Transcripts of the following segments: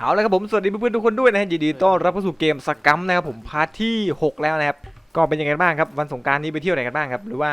เอาละครับผมสวัสดีเพื่อนๆทุกคนด้วยนะฮะยินดีต้อนรับเข้าสู่เกมสกัมนะครับผมพาร์ทที่ 6 แล้วนะครับก็เป็นยังไงบ้างครับวันสงกรารนี้ไปเที่ยวไหนกันบ้างครับหรือว่า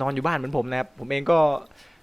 นอนอยู่บ้านเหมือนผมนะครับผมเองก็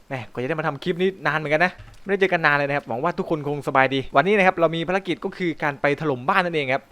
แหมก็จะได้มาทำคลิปนี้นานเหมือนกันนะไม่ได้เจอกันนานเลยนะครับหวังว่าทุกคนคงสบายดี วันนี้นะครับเรามีภารกิจก็คือการไปถล่มบ้านนั่นเองครับ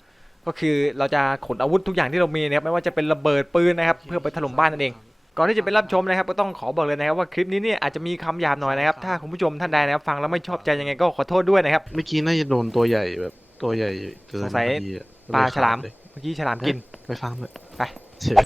ก็คือเราจะขนอาวุธทุกอย่างที่เรามีนะครับไม่ว่าจะเป็นระเบิดปืนนะครับเพื่อไปถล่มบ้านนั่นเอง ก่อนที่จะไปรับชมนะครับก็ต้องขอบอกเลยนะครับว่าคลิปนี้เนี่ยอาจจะมีคำหยาบหน่อยนะครับถ้าคุณผู้ชมท่านใดนะครับฟังแล้วไม่ชอบใจยังไงก็ขอโทษด้วยนะครับ เมื่อกี้น่าจะโดนตัวใหญ่แบบตัวใหญ่เกินสงสัย พอดีอะปลาฉลามเลยเมื่อกี้ฉลามกิน ไปฟาร์มเลยไป เฉย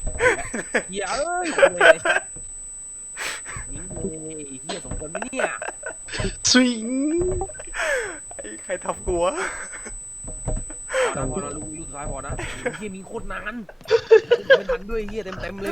เหี้ยเอ้ยโวยไอ้สัสยิงเลยไอ้เหี้ยสมควรไหมเนี่ยสวิง ใครทับกลัวพอนะพอนะลูกลูกสุดท้ายพอ นะไอ้เหี้ยมีโคตรนานไม่ทันด้วยเหี้ยเต็มเต็มๆเลย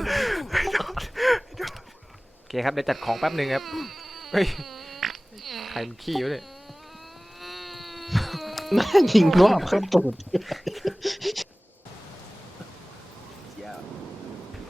โอเคครับเดี๋ยวจัดของแป๊บหนึ่งครับ เฮ้ย ใครมันขี้วะเนี่ยน่ายิงรอบเข้าตูดเหี้ย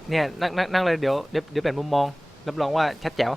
เนี่ยนั่งนั่งนั่งเลยเดี๋ยวเดี๋ยวเดี๋ยวเปลี่ยนมุมมอง รับรองว่าชัดแจ๋ว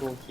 โอเค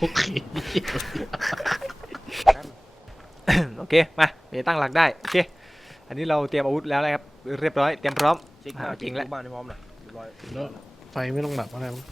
โอเคโอเค มาเดี๋ยวตั้งหลักได้ โอเค อันนี้เราเตรียมอาวุธแล้วนะครับ เรียบร้อย เตรียมพร้อมเช็คหน้าอ่าจจริริงงแล้แล้ววบ้านให้พร้อมหน่อยเรียบร้อยแล้วไฟไม่ต้องดับอะไรมั้ง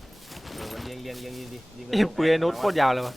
เออมันเรียงเรียงเรียงยิงดิยิงเอ้ยปืนไอ้โน้ตโคตรยาวเลยวะ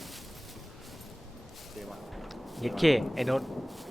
เดี๋ยวว่ะเย็ดเคไอ้โน้ต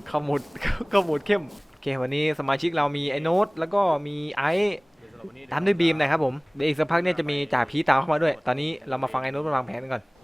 เข้าโหมดเข้าโหมดเข้ม โอเค วันนี้สมาชิกเรามีไอ้โน้ตแล้วก็มีไอซ์เดี๋ยวสำหรับวันนี้ตามด้วยบีมนะครับผม เดี๋ยวอีกสักพักเนี่ยจะมีจ่าผีตามเข้ามาด้วย ตอนนี้เรามาฟังไอ้โน้ตมันวางแผนกันก่อนแ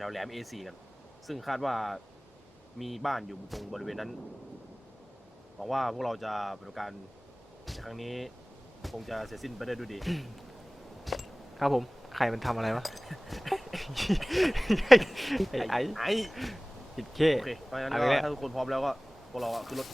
ถวๆแหลม A4 กัน ซึ่งคาดว่ามีบ้านอยู่ตรงบริเวณนั้น หวังว่าพวกเราจะปฏิบัติการในครั้งนี้คงจะเสร็จสิ้นไปได้ด้วยดี ครับผมใครมันทำอะไรวะ ไอ้ไอ้ไอ้ผิดเค โอเคเพราะฉะนั้นเอาก็ไปแล้วถ้าทุกคนพร้อมแล้วก็พวกเราอะขึ้นรถ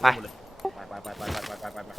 ไป หมดเลยไปไปไปไปไปไปไปไปไป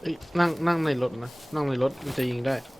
เอ้ยนั่งนั่งในรถนะ นั่งในรถมันจะยิงได้ไป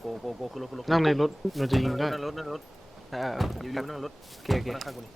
โกโกโกขึ้นรถขึ้นรถนั่งในรถมันจะยิงได้นั่งรถนั่งรถเออยิวคยิรับวนั่งรถโอเคโอเคนั่งข้างกูนี่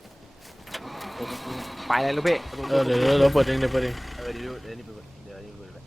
ไปเลยลูกพี่เออเดี๋ยวเดี๋ยวเดี๋ยวเปิดเองเดี๋ยวเปิดเองเออเดี๋ยวเดี๋ยวนี่ไปก่อนเดี๋ยวนี่ไปก่อน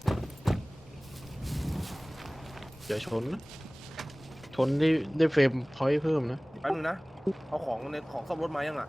เดี๋ยวชนนะชนได้ได้เฟรมพอยต์เพิ่มนะแป๊บนึงนะเอาของในของซ่อมรถมายังอะ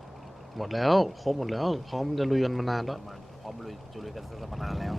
หมดแล้วครบหมดแล้วพร้อมจะลุยกันมานานปแล้วระมาณพร้อมลุยจุลุยกันสักประมาณแล้ว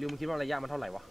ริวมึงคิดว่าระยะมันเท่าไหร่วะ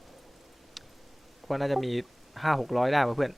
ว่าน่าจะมีห้าหกร้อยได้ป่ะเพื่อน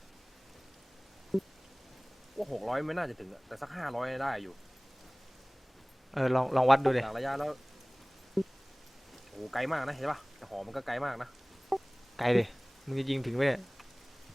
ว่าหกร้อยไม่น่าจะถึงอะแต่สักห้าร้อยได้อยู่เออลองลองวัดดูเลยจากระยะแล้วโอ้โหไกลมากนะเห็นปะแต่หอมันก็ไกลมากนะไกลเลยมึงจะยิงถึงไหมเนี่ย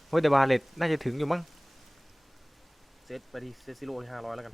โอ้ยแต่บาเลตน่าจะถึงอยู่มั้งเซตไปที่เซตซิโร่ที่ห้าร้อยแล้วกัน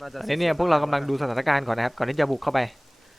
น่าจะอันนี้เนี่ยพวกเรากำลังดูสถานการณ์ก่อนนะครับก่อนที่จะบุกเข้าไป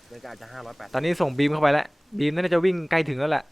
เมกาอาจจะห้าร้อยแปดตอนนี้ส่งบีมเข้าไปแล้ว บีมน่าจะวิ่งใกล้ถึงแล้วแหละ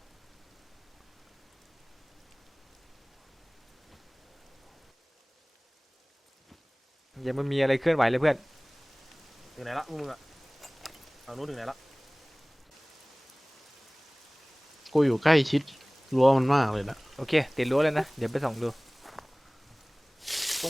ยังไม่มีอะไรเคลื่อนไหวเลยเพื่อน ถึงไหนละพวกมึงอะฝั่งนู้นถึงไหนละกูอยู่ใกล้ชิดรั้วมันมากเลยนะโอเคติดรั้วเลยนะ เดี๋ยวไปส่องดู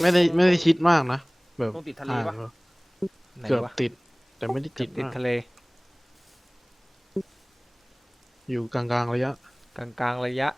ไม่ได้ไม่ได้ชิดมากนะ แบบต้องติดทะเลปะห่างไหนเกือบวะติด แต่ไม่ได้ติดติดมากทะเล อยู่กลางๆระยะ กลางๆระยะ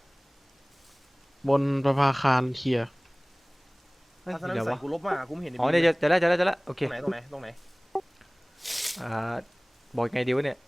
บนประภาคารเคลียร์เฮ้ยถ้าฉะนั้นเดี๋ยวใส่วะกูลบมากกูไม่เห็นในอ๋อบิเนี่ยลจะจะได้จะได้จะได้โอเคตรงไหนตรงไหนตรงไหน อ่าบอกยังไงดีวะเนี่ย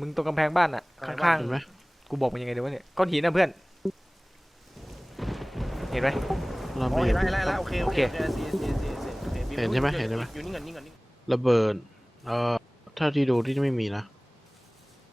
มึงตรงกำแพงบ้านอะกำแพงบ้าข้านงเห็นไหมๆกูบอกมันยังไงดีวะเนี่ยก้อนหินนะเพื่อน เห็นไหม เราอ๋อไม่เห็เห็นนแล้วเห็นแล้วโอเคโอโอเคเคสีสีสีสีโอคบิลเห็นใช่ไหมเห็นใช่ไหม อยู่นิ่งกันนิ่งกันนิ่งระเบิดเอ่อถ้าที่ดูที่ไม่มีนะ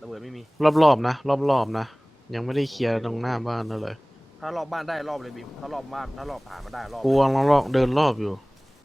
ระเบิดไม่มี รอบๆนะรอบๆนะ ยังไม่ได้เคลียร์ตรงหน้าบ้านนั่นเลยถ้ารอบบ้านได้รอบเลยบิมถ้ารอบบ้านถ้ารอบผ่านมาได้รอบกูกำลังลอกเดินรอบอยู่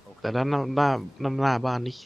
โอเค แต่ด้านหน้าด้านหน้าหน้าบ้านนี่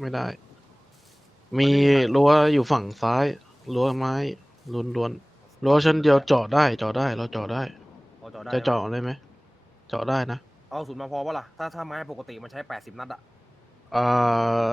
ไม่ได้ มีรั้วอยู่ฝั่งซ้ายรั้วไม้ล้วนล้วนๆรั้วชั้นเดียวเจาะได้เจาะได้เราเจาะได้ พอเจาะได้จะเจาะได้ไหมเจาะได้นะเอาศูนย์มาพอปะล่ะถ้าถ้าไม้ปกติมันใช้แปดสิบนัดอะเอ่อ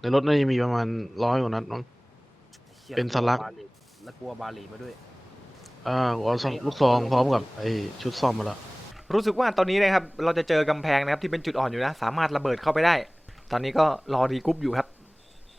ในรถน่าจะมีประมาณร้อยกว่านัดมั้ง หี้ยเป็นสลักบาลีแล้วกลัวบาหลีมาด้วย อ่ากูเอาซองลูกซองพร้อมกับไอชุดซ่อมมาแล้วรู้สึกว่าตอนนี้นะครับ เราจะเจอกำแพงนะครับที่เป็นจุดอ่อนอยู่นะ สามารถระเบิดเข้าไปได้ ตอนนี้ก็รอรีกรุ๊ปอยู่ครับ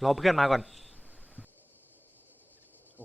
รอเพื่อนมาก่อน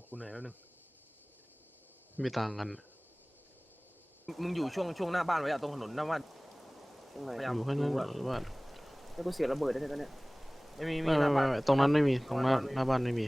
กูเหนื่อยแป๊บนึง ไม่ต่างกัน มึงอยู่ช่วงช่วงหน้าบ้านไว้อะตรงถนนหน้าบ้าน ตรงไหนพยายาม อยู่แค่นั้นดูอะหรือว่าแล้วกูเสียระเบิดได้เลยตอนเนี้ยไม่มีมีไม่หไม่น้าบ้าน ไม่ตรงนั้นไม่มีตรงหน้าหน้าบ้านไม่มี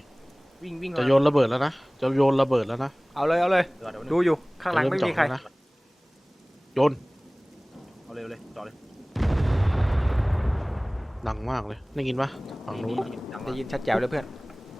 วิ่งวิ่งจะมาโยนระเบิดแล้วนะ จะโยนระเบิดแล้วนะเอาเลยเอาเลยเดี๋ยวเดี๋ยวดูอยู่ข้างหลังไม่มีใคร จะเริ่จอดแล้วนะโยนเอาเร็วเลยจอดเลยดังมากเลยได้ยินปะฝั่งนู้นนี่ดังมาได้กยินชัดแจ๋วเลยเพื่อน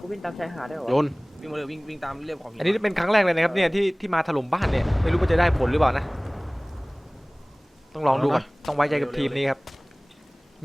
กูวิ่งตามชายหาดได้เหรอโยนวิ่งมาเลยวิ่งวิ่งตามเรียบของหินอันนี้เป็นครั้งแรกเลยนะครับเนี่ยที่ที่มาถล่มบ้านเนี่ยไม่รู้ว่าจะได้ผลหรือเปล่านะ ต้องลองดูก่อนต้องไว้ใจกับทีมนี้ครับ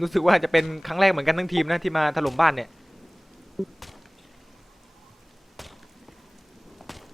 รู้สึกว่าจะเป็นครั้งแรกเหมือนกันทั้งทีมนะที่มาถล่มบ้านเนี่ย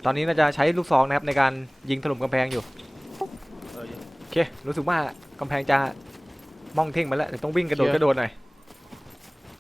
ตอนนี้น่าจะใช้ลูกซองนะครับในการยิงถล่มกำแพงอยู่เออโอเครู้สึกว่ากำแพงจะมองเท่งมาแล้วเดี๋ยวต้องวิ่งกระโดดกระโดดหน่อย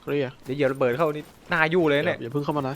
เคลียร์เดี๋ยวเหยียบระเบิดเข้านี่หน้ายู่เลยเนี่ยอย่าเพิ่งเข้ามานะ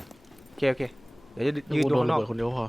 โอเคโอเคเดี๋ยวจะยืนกูดูโดนข้างนระอกเบิดคนเดียวพอ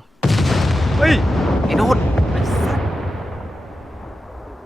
เฮ้ยไอ้โนด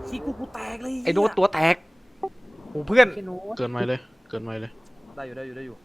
ขี้กูกูแตกเลยไอ้โนดตัวแตกโอ้เพื่อนแค่โน้ตเกินไปเลยเกินไปเลยได้อยู่ได้อยู่ได้อยู่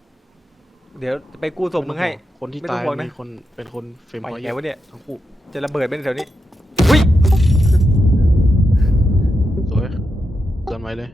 เดี๋ยวจะไปกู้ศพมึงให้ คนที่ไม่ต้อตางยห่วงนะ มีคนเป็นคนเฟรมไปพอยต์ไงวะเนี่ย ทั้งคู่จะระเบิดเป็นแถวนี้อุ้ยสวยเกินไปเลย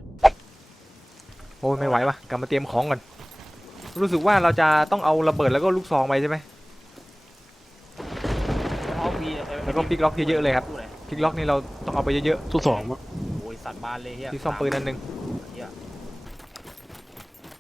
โอ้ยไม่ไหววะกลับมาเตรียมของก่อน รู้สึกว่าเราจะต้องเอาระเบิดแล้วก็ลูกซองไปใช่ไหมเอาพีเอ้ยแล้วก็ปิกล็อกเยอะๆเลยครับตู้ไหนพลิกล็อกนี่เราต้องเอาไปเยอะทุกสองมั้งโอ้ยสัตว์บานเลยเฮียๆที่ซ่อมปืนนั่นหนึงเฮีย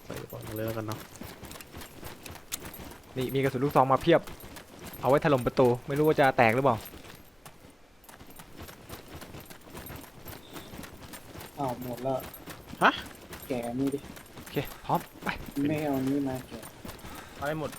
ใส่ก่อนเลยแล้วกันเนาะ นี่มีกระสุนลูกซองมาเพียบ เอาไว้ถล่มประตู ไม่รู้ว่าจะแตกหรือเปล่าอ้าวหมดแล้วฮะ แกะนี่ดิโอเคพร้อมไปไม่เอานี้มาแกะเอาให้หมด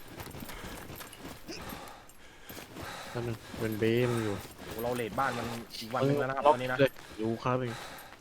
แป๊บนึงเป็นเบ้มันอยู่โอ้เราเลดบ้านมันอีกวันหนึงแล้วนะครับล็ตอกอนนี้นะ เลยอยู่ครับเอง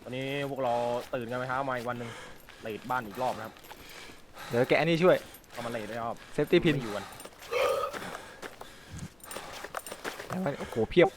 ตอนนี้พวกเราตื่นกันไปเช้ามาอีกวันหนึ่งเลดบ้านอีกรอบนะครับ เดี๋ยวแกะอันนี้ช่วย ก็มาเลดได้รอบเซฟตี้พินไม่อยู่กันโอ้โหเพียบ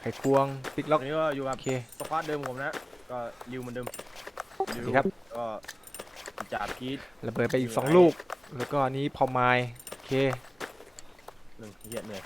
ไขควงพลิกล็ตออกนนี้ก็อยู่กัโอบเคสควอตเดิมของผมนะ ก็ริวเหมือนเดิมริวดีครับ ก็จ่าพีทระเบิดไปอีกสองลูก แล้วก็อันนี้พอไมล์โอเคหนึ่งเฮียเหนื่อย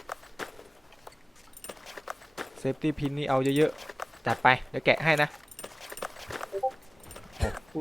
เซฟตี้พินนี่เอาเยอะๆจัดไป เดี๋ยวแกะให้นะโอ้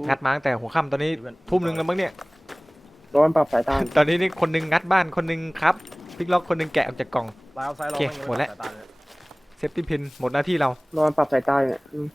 งัดมาตั้งแต่หัวค่ำตอนนี้เพื่อนทุ่มหนึ่งแล้วมั้งเนี่ยร้อนปรับสายตาตอนนี้นี่คนหนึงงัดบ้านคนหนึงครับ พลิกล็อกคนหนึงแกะออกจากกล่อง ลายเอาไซด์เราโอเคไม่ยังหมดแล้วตัสายตาเยเซฟตี้พินหมดหน้าที่เราร้อนปรับสายตาอยู่เนี่ยอืม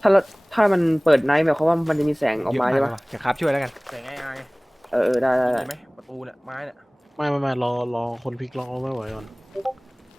ถ้าเราถ้ามันเปิดไนท์แบบเขามว่ามันจะมีแสงออกมาเยใช่อะปะว่จะครับช่วยแล้วกันแต่งไอ้ไอ้เออเออได้ได้ได้เห็นไหมประตูเนี่ยไม้เนี่ยไม่ไม่ไม่รอรอคนพลิกล็อกเอาไม่ไหวก่อน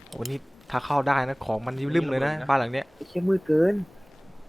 โอ้นี่ ถ้าเข้าได้นะของมันริมเลยนะบ้านหลังเนี้ยไอ้เชี่ยมืดเกิน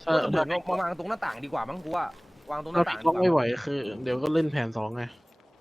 ถ้าเปิถ้าดมาวางตรงหน้าต่างดีกว่ามั้งกูว่าวางตรงหถ้าน้าพต่าลิงกล็อกดีว่าไม่ไหวคือ เดี๋ยวก็เล่นแผนสองไง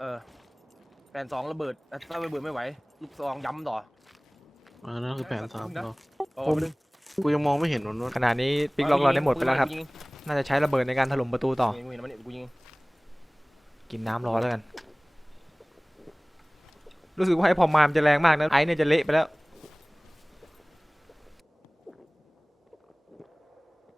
เออแผนสองระเบิดถ้าระเบิดไม่ไหวลูกซองย้ำต่ออ่านั่นคือแผนสามเนาะโอ้ผมดึงกูยังมองไม่เห็นมันว่าขณะนี้พลิกล็อกเราได้หมดไปแล้วครับยิงน่าจะใช้ระเบิดในการถล่มประตูต่อยิงยิงมันนี่กูยิงกินน้ำรอแล้วกัน รู้สึกว่าไอ้พอมามนจะแรงมากนะไอ้เนี่ยจะเละไปแล้ว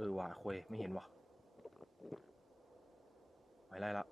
ออว่ะคุยไม่เห็นว่ะไปไล่ละ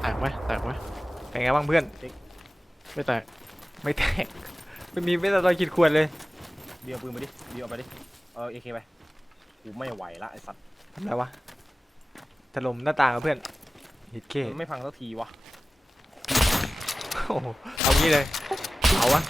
แตกไหมแตกไหมเป็นไงบ้างเพื่อน ไม่แตกไม่แตก ไม่มีไม่แต่ตอนขีดขวดเลยเบียร์ปืนไปดิเบียร์เอาไปดิ เออเอเคไป กูไม่ไหวละไอสัตว์ทำอะไรวะถล่มหน้าต่างกับเพื่อนฮิตเคมันไม่พังสักทีวะโอ้โหเอางี้เลย เอาวะ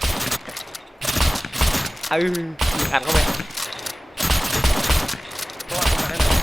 เออยิงอัดเข้าไปเพราะว่าตรงนั้นน่ะ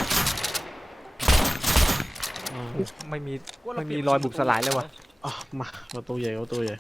อ่าไม่มีกูว่าเราไม่มีเปลี่นรอยบุบสลายเลยว่ะอะมาประตูใหญ่ประตูใหญ่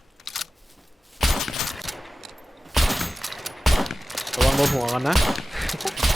ระวังโดนหัวกันนะ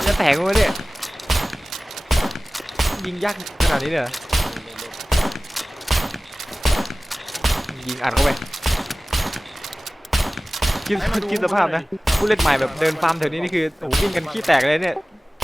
จะแตกมั้ยเนี่ยยิงยากขนาดนี้เลยเหรอยิงอัดเข้าไป คิดให้มาดูคิดสภาพนะผู้เล่นใหม่แบบเดินฟาร์มแถวนี้นี่คือโอ้โหวิ่งกันขี้แตกเลยเนี่ย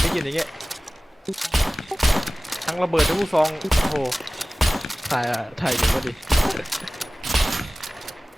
ได้ยินอย่างเงี้ยทั้งระเบิดทั้งลูกซองโอ้โหถ่ายอะถ่ายอยู่ก็ดี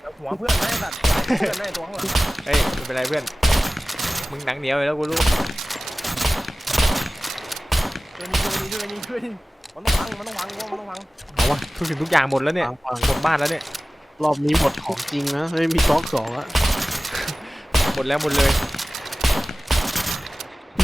แล้วหัวเพื่อนไม่สัตว์เพื่อนไม่ตัวข้างหลังเฮ้ยไม่เป็นไรเพื่อนมึงหนังเหนียวอยู่แล้วกูรู้ช่วยนี่ช่วยนี่ช่วยนี่ช่วยนี่มันต้องพังมันต้องพังมันต้องพังเอาวะทุกสิ่งทุกอย่างหมดแล้วเนี่ยฟังฟังหมดบ้านแล้วเนี่ยรอบนี้หมดของจริงนะเฮ้ยมีก๊อกสองอะ หมดแล้วหมดเลย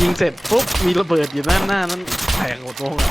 ยิงเสร็จปุ๊บมีระเบิดอยู่ด้านหน้านั้นแตกหมดวงอะ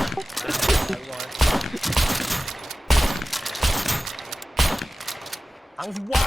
พังสิว่า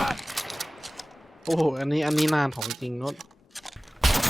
โอ้โหอันนี้อันนี้นานของจริงโนด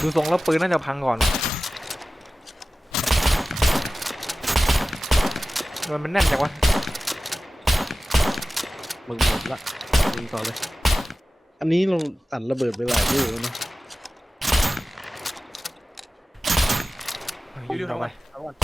ดูทรงแล้วปืนน่าจะพังก่อน มันมันแน่นจังวะ มึงหมดละยิงต่อเลย อันนี้ลงอัดระเบิดไปหลายลูกแล้วนะอยู่ดูเอาทำไปไมทำก่อน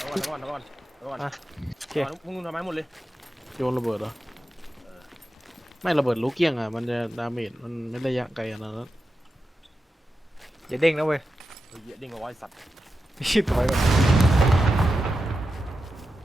ทำก่อนทำก่อนทำก่อนทำก่อนอะโอเคมึงทำไมหมดเลยโยนระเบิดเหรอไม่ระเบิดลูกเกี้ยงอะมันจะดาเมจมันไม่ได้ยะไกลขนาดนั้นอย่าเด้งนะเว้ยเฮ้ยเด้งกับว่าไอ้สัตว์ชิบถอยก่อน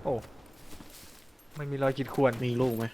โอ้ไม่มีรอยขีดข่วนมีลูกไหม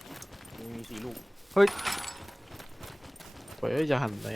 มีมีสี่ลูกเฮ้ย จะหันไหน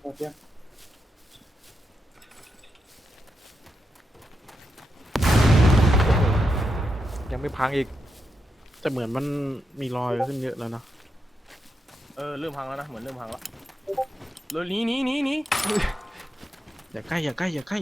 หมดยังยังไม่พังอีก แต่เหมือนมันมีรอยขึ้นเยอะแล้วนะเออเริ่มพังแล้วนะเหมือนเริ่มพังแล้วเลยหนีหนีหนีหนีอย่าใกล้อย่าใกล้อย่าใกล้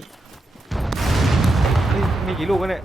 เฮ้ยมีกี่ลูกวะเนี่ย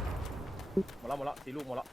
หมดแล้วหมดแล้วสี่ลูกหมดแล้ว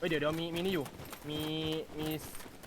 เฮ้ยเดี๋ยวเดี๋ยวมีมีนี่อยู่ มีมี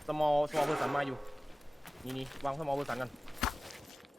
small small person มาอยู่ นี่นี่วาง small person กัน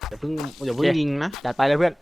อย่าเพิ่งอย่าเพิ่งยิงนะจัดไปเลยเพื่อน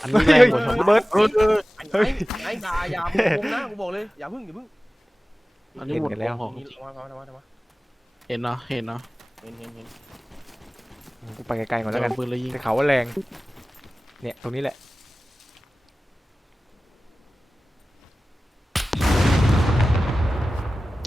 อันนี้แรงกว่าชาวระบ้านเบิดเออเออเฮ้ย ไอ้ด่าอย่ามึงโกงนะกูบอกเลยอย่าพึ่งอย่าพึ่งอันนี้หมดเห็นกันแล้ว ของนี่จริงมามามามาเห็นเนาะเห็นเนาะเห็นเห็นเห็นกูไปไกลๆก่อนแล้วกันเอาปืนเลยยิงแต่เขาว่าแรง เนี่ยตรงนี้แหละ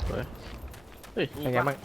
เฮ้ย เป็นไงบ้าง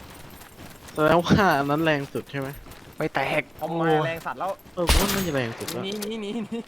แสดงว่าอันนั้นแรงสุดใช่ไหมไม่แตกเอามาแรงสัตว์แล้วเออผมว่าน่าจะแรงสุดแล้วหนี่นี่นี่นี่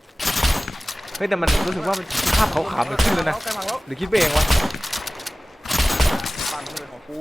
เฮ้ยแต่มันรู้สึกว่ามันภาพขาวๆมันขึ้นแล้วนะใกล้พังแล้วหรือคิดไปเองวะบ้านมันเป็นของกู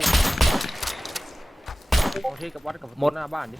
โอเคกับวัดกับหน้าบ้านดิ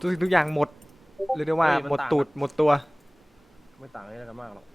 ทุกสิ่งทุกอย่างหมดเรียกได้ว่าเฮ้ยมันหมดต่าง ตูดหมดตัว ไม่ต่างอะไรกันมากหรอก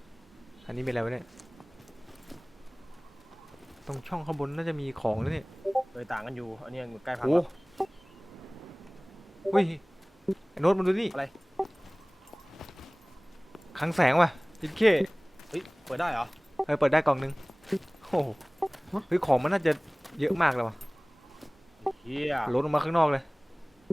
อันนี้เป็นอะไรวะเนี่ย ตรงช่องข้างบนน่าจะมีของแล้วเนี่ยเลยต่างกันอยู่ อันนี้ใกล้พังโอ้แล้วเฮ้ยไอ้โน้ตมันดูนี่อะไรคลังแสงว่ะจิเคเฮ้ยเปิดได้เหรอเออเปิดได้กล่องหนึงโอ้โหเฮ้ยของมันน่าจะเยอะมากแล้วว่ะเฮียล้นออกมาข้างนอกเลย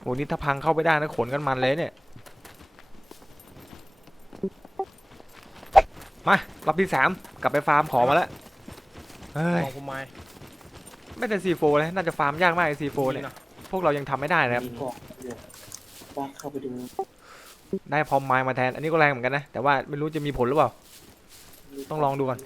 โหนี่ถ้าพังเข้าไปได้นะขนกันมันเลยเนี่ย มารอบที่สามกลับไปฟาร์มของมาแล้วเฮ้ยมองกูไม้ไม่แต่ซีโฟเลยน่าจะฟาร์มยากมากไอซีโฟเนี่ย พวกเรายังทำไม่ได้นะครับมีกล่องเดี๋ยวบ้านเข้าไปดูได้พอมไม้มาแทน อันนี้ก็แรงเหมือนกันนะ แต่ว่าไม่รู้จะมีผลหรือเปล่า ต้องลองดูก่อน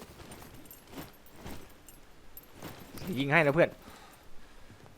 ยิงให้นะเพื่อน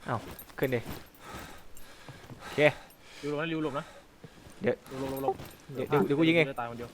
เอ้าขึ้นดิ ริวหลบนะริวหลบนะเดี๋ยว หลบหลบหลบเดี๋ยวเดี๋ยวเดี๋ยวกูยิงเอง ตายคนเดียว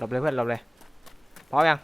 หลบเลยเพื่อนหลบเลยพร้อมยัง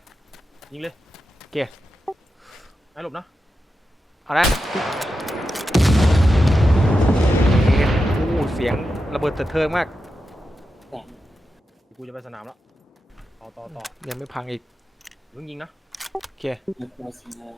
ยิงเลยโอเคไอ้หลบนะเอานะโอ้เสียงระเบิดเถิดเทิงมากกูจะไปสนามแล้วต่อต่อต่อยังไม่พังอีกเพิ่งยิงนะโอเคเล็กน้อยสีแดง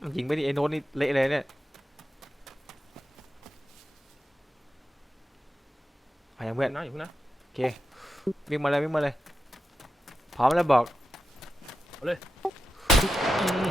มันยิงไปดิไอ้โน้ตนี่เละเลยเนี่ยเอายังเพื่อนนะอยู่าเพิ่งนะ วิ่งมาเลยวิ่งมาเลย พร้อมแล้วบอกเอาเลยอืม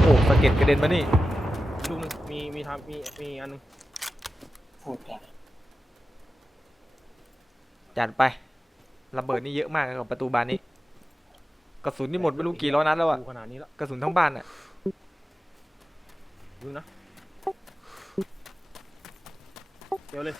โอ้สะเก็ดกระเด็นมานี่ลูกหนึงมีมีทำมีมีอันหนึงโหดจัดจัดไประเบิดนี่เยอะมากกับประตูบานนี้ กระสุนนี่หมดไม่รู้กี่ร้อยนัดแล้วอะกูขนาดนี้แล้วกระสุนทั้งบ้านอะเพิ่งนะเดี๋ยวเลย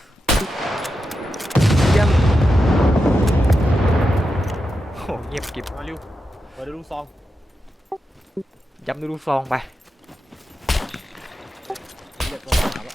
หเงียบกริบมาเร็วมาเร็วลูซองย้ำดูซองไป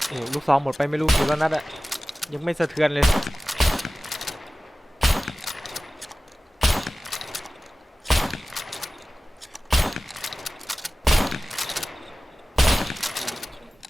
โอ้ลูกซองหมดไปไม่รู้กี่แลนัดอะยังไม่สะเทือนเลย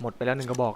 หมดไปแล้วหนึ่งกระบอก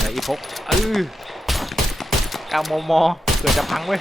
ไหนอีพกเออเก้ามมเกิดจะพังเว้ย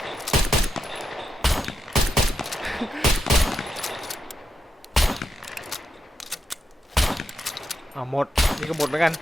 อ่าหมด นี่ก็หมดเหมือนกัน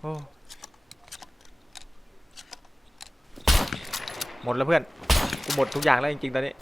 โอ้หมดแล้วเพื่อน กูหมดทุกอย่างแล้วจริงๆตอนนี้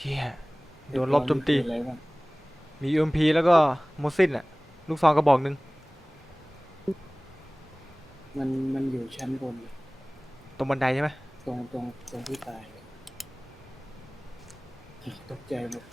เฮียโดนลบโจมตีอะไรบ้างมี UMP แล้วก็โมซินอะลูกซองกระบอกหนึ่งมันมันอยู่ชั้นบน ตรงบันไดใช่ไหมตรงตรงตรงที่ตาย ตกใจหมด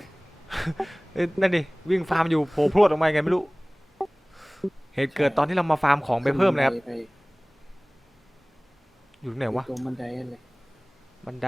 เอ้ยนั่นดิวิ่งฟาร์มอยู่โผล่พรวดออกมาไงไม่รู้ เหตุเกิดตอนที่เรามาฟาร์มของไปเพิ่มนะครับ ไปอยู่ตรงไหนวะ ตรงบันไดนั่นเลยบันได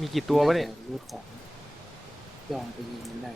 มีกี่ตัววะเนี่ยรูดของย่องไปยิงมันได้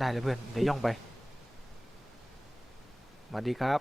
ได้เลยเพื่อน เดี๋ยวย่องไปสวัสดีครับ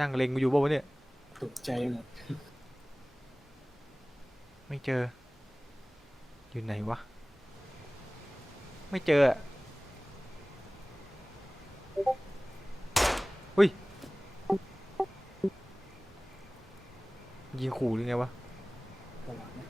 นั่งเล็งกูอยู่บ่าวะเนี่ย ตกใจหมด ไม่เจอ อยู่ไหนวะ ไม่เจออุ้ย ยิงขู่หรือไงวะตอนะ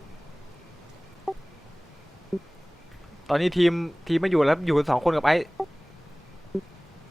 ตอนนี้ทีมทีมไม่อยู่แล้วอยู่กันสองคนกับไอ้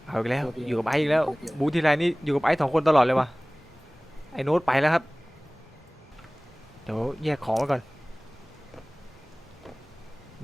เอาอีกแล้ว อยู่กับไอ้อีกแล้ว บูทีไรนี่อยู่กับไอ้สองคนตลอดเลยวะไอ้โน้ตไปแล้วครับ เดี๋ยวแยกของไว้ก่อน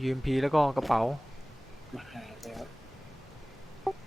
UMP แล้วก็กระเป๋า มาหาแล้ว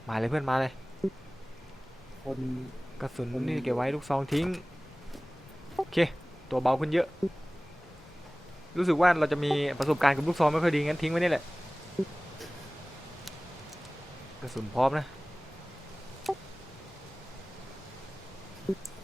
มาเลยเพื่อนมาเลย คนกระสุนนี่เก็บไว้ลูกซองทิ้ง โอเค ตัวเบาขึ้นเยอะ รู้สึกว่าเราจะมีประสบการณ์กับลูกซองไม่ค่อยดีงั้นทิ้งไว้นี่แหละ กระสุนพร้อมนะ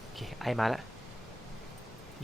โอเค ไอมาแล้ว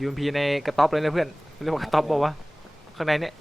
UMP ในกระต๊อบเลยนะเพื่อนเรียกว่ากระต๊อบบอกว่าวะข้างในเนี่ย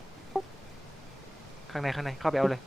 ข้างในข้างในเข้าไปเอาเลย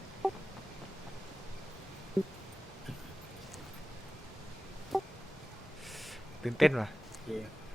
ตื่นเต้นว่ะเก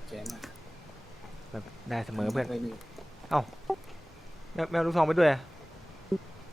แจมากแบบได้เสมอเพื่อนไปหนึ่งแมวแมวลูกซองไปด้วยอะ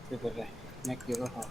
ไม่เป็นไรแม็กเดียวก็พอ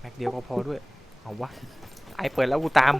แม็กเดียวก็พอด้วยเอาวะไอเปิดแล้วกูตาม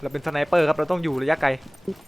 เราเป็นสไนเปอร์ครับเราต้องอยู่ระยะไกลส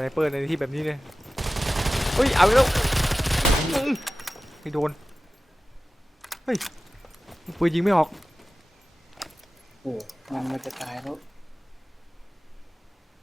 ไนเปอร์ในที่แบบนี้เนี่ยเฮ้ยเอาอีกแล้วอื้อไม่โดนเฮ้ยปืนยิงไม่ออกโอ้มันมันจะตายแล้ว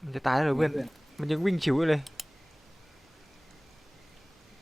มันจะตายแล้วเหรอเพื่อนมันยังวิ่งฉิวอยู่เลย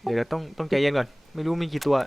เดี๋ยวเราต้องต้องใจเย็นก่อน ไม่รู้มีกี่ตัว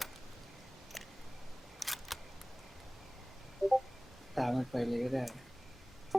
ตามมันไปเลยก็ได้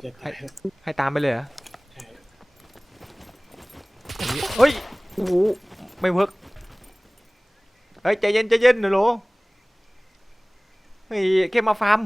จะตายแล้วให้ตามไปเลยเหรอใช่อย่างนี้ เฮ้ยโอ้โหไม่เวิร์กเฮ้ยใจเย็นใจเย็นหน่อยโหลเฮ้ยแค่มาฟาร์ม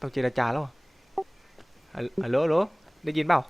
ต้องเจรจาแล้วอะฮัลฮัลโหลฮัลโหลได้ยินเปล่า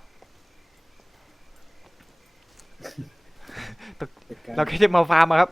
จัดการเราแค่จะมาฟาร์มอะครับ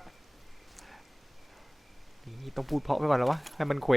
นี่ต้องพูดเพราะไปก่อนแล้ววะให้มันเขว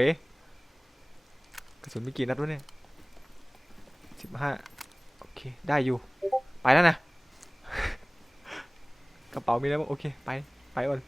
กระสุนมีกี่นัดวะเนี่ยสิบห้าโอเค ได้อยู่ ไปแล้วนะ กระเป๋ามีแล้วมั้งโอเค ไป ไปก่อน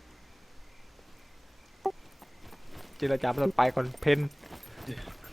เจรจาไปก่อนไปก่อนเพน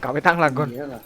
กลับไปตั้งหลักก่อน เยอะเหรอ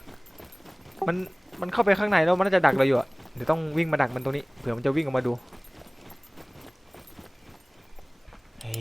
มัน มันเข้าไปข้างในแล้วมันน่าจะดักเราอยู่อะเดี๋ยวต้องวิ่งมาดักมันตรงนี้ เผื่อมันจะวิ่งออกมาดู เฮ้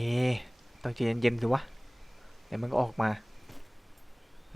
ต้องใจเย็นๆสิวะ เดี๋ยวมันก็ออกมา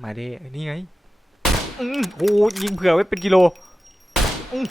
มาดินี่ไง อือโอ้ยิงเผื่อไว้เป็นกิโล อือ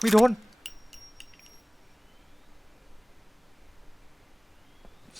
ไม่โดน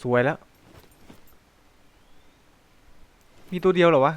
สวยแล้ว มีตัวเดียวเหรอวะ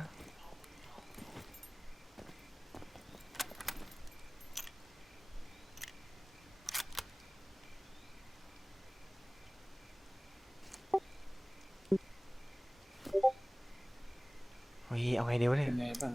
เฮ้ย เอาไงเดียวะเนี่ย เป็นไงบ้าง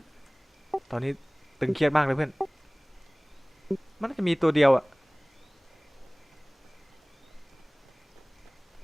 ตอนนี้ตึงเครียดมากเลยเพื่อน มันน่าจะมีตัวเดียวอะ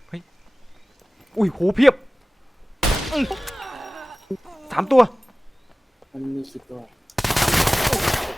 เฮ้ย อุ้ยโหเพียบอื้อสามตัว มันมีกี่ตัว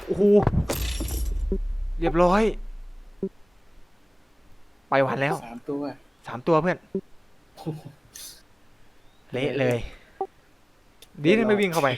โอ้โห เรียบร้อย ไปวันแล้ว สามตัวสามตัวเพื่อน เละเลย ดีที่ไม่วิ่งเข้าไป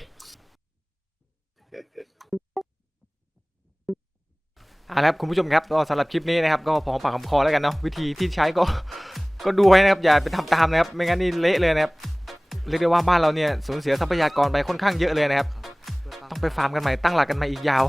เอาละครับคุณผู้ชมครับก็สำหรับคลิปนี้นะครับ ก็พอปากคำคอแล้วกันเนาะวิธีที่ใช้ก็ ก็ดูไว้นะครับอย่าไปทำตามนะครับไม่งั้นนี่เละเลยนะครับเรียกได้ว่าบ้านเราเนี่ยสูญเสียทรัพยากรไปค่อนข้างเยอะเลยนะครับ ต้องไปฟาร์มกันใหม่ตั้งหลักกันใหม่อีกยาว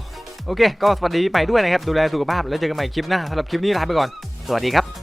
โอเค ก็สวัสดีปีใหม่ด้วยนะครับ ดูแลสุขภาพแล้วเจอกันใหม่คลิปหน้าสำหรับคลิปนี้ลาไปก่อน สวัสดีครับ